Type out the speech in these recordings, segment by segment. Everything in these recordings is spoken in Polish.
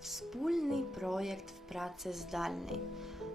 Wspólny projekt w pracy zdalnej.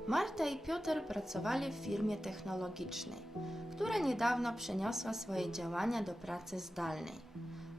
Marta i Piotr pracowali w firmie technologicznej, która niedawno przeniosła swoje działania do pracy zdalnej.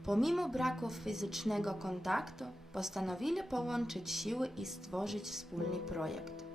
Pomimo braku fizycznego kontaktu, postanowili połączyć siły i stworzyć wspólny projekt.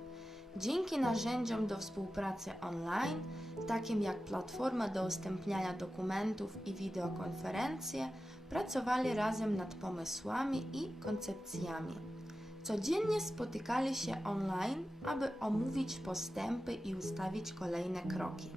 Dzięki narzędziom do współpracy online, takim jak platforma do udostępniania dokumentów i wideokonferencje, pracowali razem nad pomysłami i koncepcjami. Codziennie spotykali się online, aby omówić postępy i ustawić kolejne kroki.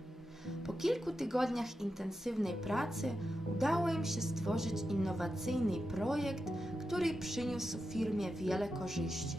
Po kilku tygodniach intensywnej pracy udało im się stworzyć innowacyjny projekt, który przyniósł firmie wiele korzyści.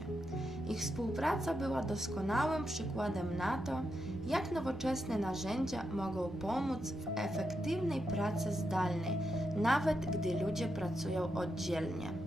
Ich współpraca była doskonałym przykładem na to, jak nowoczesne narzędzia mogą pomóc w efektywnej pracy zdalnej, nawet gdy ludzie pracują oddzielnie.